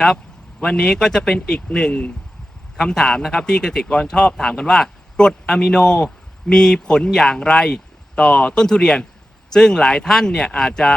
ครับ วันนี้ก็จะเป็นอีกหนึ่งคำถามนะครับ ที่เกษตรกรชอบถามกันว่ากรดอะมิโนมีผลอย่างไรต่อต้นทุเรียน ซึ่งหลายท่านเนี่ยอาจจะ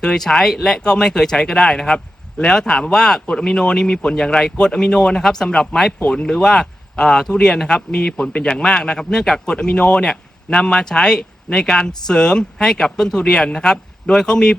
เคยใช้และก็ไม่เคยใช้ก็ได้นะครับ แล้วถามว่ากรดอะมิโนนี่มีผลอย่างไรกรดอะมิโนนะครับสำหรับไม้ผลหรือว่าอ่าทุเรียนนะครับมีผลเป็นอย่างมากนะครับ เนื่องจากกรดอะมิโนเนี่ยนำมาใช้ในการเสริมให้กับต้นทุเรียนนะครับ โดยเขามี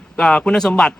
คุณสมบัติ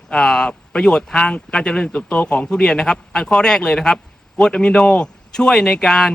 ประโยชน์ทางการเจริญเติบโตของทุเรียนนะครับ อันข้อแรกเลยนะครับกรดอะมิโนช่วยในการ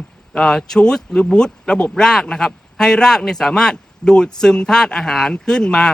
ชูสหรือบูตระบบรากนะครับ ให้รากเนี่ยสามารถดูดซึมธาตุอาหารขึ้นมา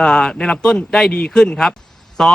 อ่าในลำต้นได้ดีขึ้นครับ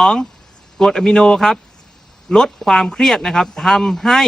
2. กรดอะมิโนครับลดความเครียดนะครับทำให้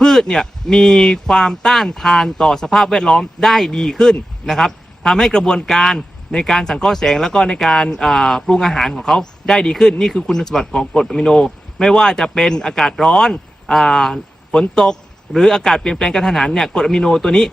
พืชเนี่ยมีความต้านทานต่อสภาพแวดล้อมได้ดีขึ้นนะครับทำให้กระบวนการ ในการสังเคราะห์แสงแล้วก็ในการปรุงอาหารของเขาได้ดีขึ้น นี่คือคุณสมบัติของกรดอะมิโน ไม่ว่าจะเป็นอากาศร้อนฝนตก หรืออากาศเปลี่ยนแปลงกระทันหันเนี่ยกรดอะมิโนตัวนี้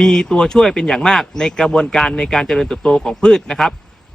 มีตัวช่วยเป็นอย่างมากในกระบวนการในการเจริญเติบโตของพืชนะครับ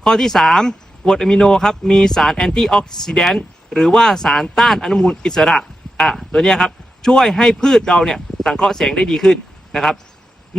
ข้อที่ 3กรดอะมิโนครับมีสารแอนตี้ออกซิแดนต์หรือว่าสารต้านอนุมูลอิสระอะตัวนี้ครับช่วยให้พืชเราเนี่ยสังเคราะห์แสงได้ดีขึ้นนะครับ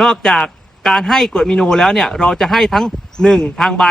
นอกจาก การให้กรดมิโนแล้วเนี่ยเราจะให้ทั้ง 1 ทางใบ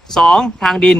2 ทางดิน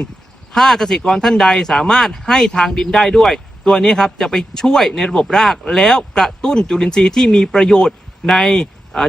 ถ้าเกษตรกรท่านใดสามารถให้ทางดินได้ด้วย ตัวนี้ครับจะไปช่วยในระบบรากแล้วกระตุ้นจุลินทรีย์ที่มีประโยชน์ใน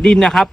ดินนะครับ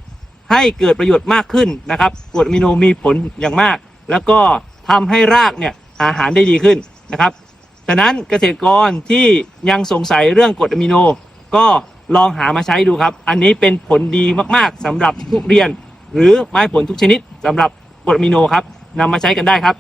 ให้เกิดประโยชน์มากขึ้นนะครับกรดมิโนมีผลอย่างมาก แล้วก็ทำให้รากเนี่ยอาหารได้ดีขึ้นนะครับฉะนั้นเกษตรกรที่ยังสงสัยเรื่องกรดอะมิโนก็ ลองหามาใช้ดูครับ อันนี้เป็นผลดีมากๆสำหรับทุเรียน หรือไม้ผลทุกชนิดสำหรับกรดอะมิโนครับนำมาใช้กันได้ครับ